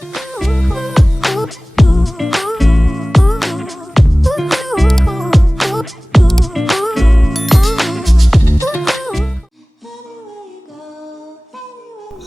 สว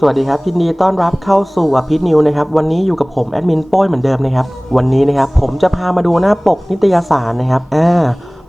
ัสดีครับยินดีต้อนรับเข้าสู่อภินิวนะครับวันนี้อยู่กับผมแอดมินโป้ยเหมือนเดิมนะครับวันนี้นะครับผมจะพามาดูหน้าปกนิตยสารนะครับอ่า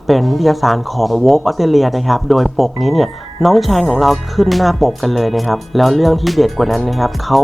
เป็นนิตยสารของ w o k ออสเตรเลียนะครับโดยปกนี้เนี่ยน้องชายของเราขึ้นหน้าปกกันเลยนะครับแล้วเรื่องที่เด็ดกว่านั้นนะครับเขา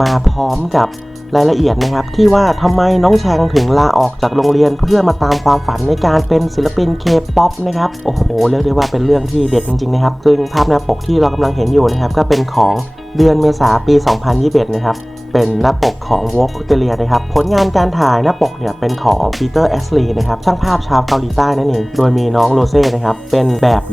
มาพร้อมกับ รายละเอียดนะครับ ที่ว่าทำไมน้องแชงถึงลาออกจากโรงเรียนเพื่อมาตามความฝันในการเป็นศิลปินเคป๊อปนะครับโอ้โหเรียกได้ว่าเป็นเรื่องที่เด็ดจริงๆนะครับซึ่งภาพหน้าปกที่เรากำลังเห็นอยู่นะครับก็เป็นของเดือนเมษาปี 2021 นะครับ เป็นหน้าปกของ w o g ออสเตรเลียนะครับ ผลงานการถ่ายหน้าปกเนี่ยเป็นของปีเตอร์แอสลีนะครับช่างภาพชาวเกาหลีใต้นั่นเอง โดยมีน้องโรเซ่นะครับเป็นแบบอ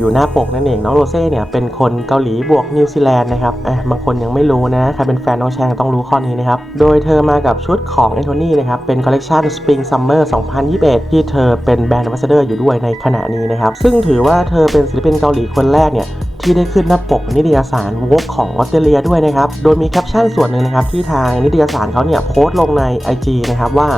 ยู่หน้าปกนั่นเอง น้องโรเซ่เนี่ยเป็นคนเกาหลีบวกนิวซีแลนด์นะครับอะบางคนยังไม่รู้นะใครเป็นแฟนน้องแชงต้องรู้ข้อนี้นะครับ โดยเธอมากับชุดของแอนโทนีนะครับเป็นคอลเลกชัน Spring Summer 2021 ที่เธอเป็นแบรนด์ a m b a s s a d o r อยู่ด้วยในขณะนี้นะครับซึ่งถือว่าเธอเป็นศิลปินเกาหลีคนแรกเนี่ยที่ได้ขึ้นหน้าปกนิตยสารวกของออสเตรเลียด้วยนะครับ โดยมีแคปชั่นส่วนหนึ่งนะครับที่ทางนิตยสารเขาเนี่ยโพสต์ลงใน IG นะครับว่า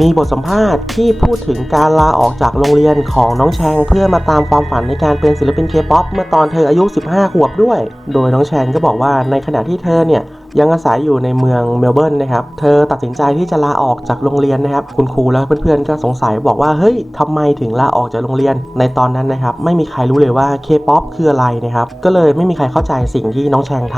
มีบทสัมภาษณ์ที่พูดถึงการลาออกจากโรงเรียนของน้องแชง เพื่อมาตามความฝันในการเป็นศิลปินเคป๊อปเมื่อตอนเธออายุ 15 ขวบด้วย โดยน้องแชงก็บอกว่าในขณะที่เธอเนี่ย ยังอาศัยอยู่ในเมืองเมลเบิร์นนะครับเธอตัดสินใจที่จะลาออกจากโรงเรียนนะครับคุณครูและเพื่อนๆก็สงสัยบอกว่าเฮ้ยทำไมถึงลาออกจากโรงเรียน ในตอนนั้นนะครับไม่มีใครรู้เลยว่าเคป๊อปคืออะไรนะครับก็เลยไม่มีใครเข้าใจสิ่งที่น้องแชงท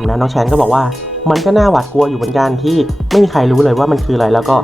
ำนะน้องแชงก็บอกว่า มันก็น่าหวาดกลัวอยู่เหมือนกันที่ไม่มีใครรู้เลยว่ามันคืออะไรแล้วก็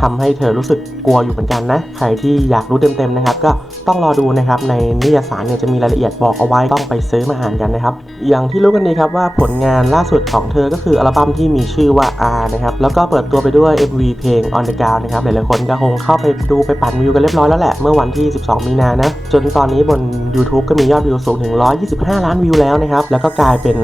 ทำให้เธอรู้สึกกลัวอยู่เหมือนกันนะ ใครที่อยากรู้เต็มๆนะครับ ก็ต้องรอดูนะครับในนิยสารเนี่ยจะมีรายละเอียดบอกเอาไว้ต้องไปซื้อมาอ่านกันนะครับ อย่างที่รู้กันดีครับว่าผลงานล่าสุดของเธอก็คืออัลบั้มที่มีชื่อว่า R นะครับ แล้วก็เปิดตัวไปด้วย MV เพลง On the Ground นะครับ หลายๆคนก็คงเข้าไปดูไปปั่นวิวกันเรียบร้อยแล้วแหละ เมื่อวันที่ 12 มีนานะ จนตอนนี้บน YouTube ก็มียอดวิวสูงถึง 125 ล้านวิวแล้วนะครับ แล้วก็กลายเป็น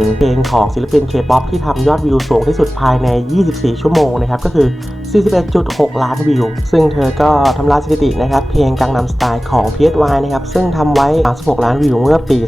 เพลงของศิลปิน K-POP ที่ทำยอดวิวสูงที่สุดภายใน 24 ชั่วโมงนะครับ ก็คือ 41.6ล้านวิว ซึ่งเธอก็ทำลายสถิตินะครับเพลงกังนำสไตล์ของ PSY นะครับซึ่งทำไว้ 36 ล้านวิวเมื่อปี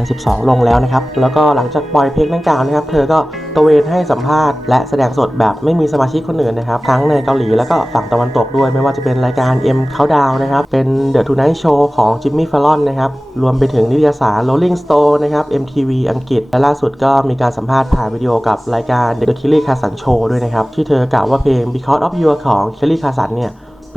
2012 ลงแล้วนะครับ แล้วก็หลังจากปล่อยเพลงดังกล่าวนะครับ เธอก็ตระเวนให้สัมภาษณ์และแสดงสดแบบไม่มีสมาชิกคนอื่นนะครับ ทั้งในเกาหลีแล้วก็ฝั่งตะวันตกด้วย ไม่ว่าจะเป็นรายการ M Countdown นะครับเป็น The Tonight Show ของ Jimmy Fallon นะครับ รวมไปถึงนิตยสาร Rolling Stone นะครับ MTV อังกฤษ และล่าสุดก็มีการสัมภาษณ์ผ่านวิดีโอกับรายการ The Kelly Clarkson Show ด้วยนะครับ ที่เธอกล่าวว่าเพลง Because of You ของ Kelly Clarkson เนี่ย เ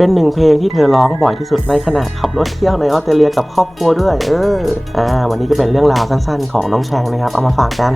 ป็นหนึ่งเพลงที่เธอร้องบ่อยที่สุดในขณะขับรถเที่ยวในออสเตรเลียกับครอบครัวด้วย เออ อ่า วันนี้ก็เป็นเรื่องราวสั้นๆ ของน้องแชงนะครับ เอามาฝากกัน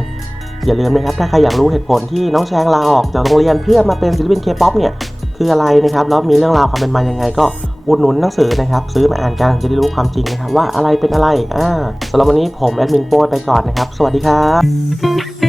อย่าลืมนะครับ ถ้าใครอยากรู้เหตุผลที่น้องแชงลาออกจากโรงเรียนเพื่อมาเป็นศิลปินเคป๊อปเนี่ย คืออะไรนะครับ แล้วมีเรื่องราวความเป็นมายังไงก็ อุดหนุนหนังสือนะครับ ซื้อมาอ่านกันจะได้รู้ความจริงนะครับ ว่าอะไรเป็นอะไรอ่าสำหรับวันนี้ผมแอดมินโป้ยไปก่อนนะครับ สวัสดีครับ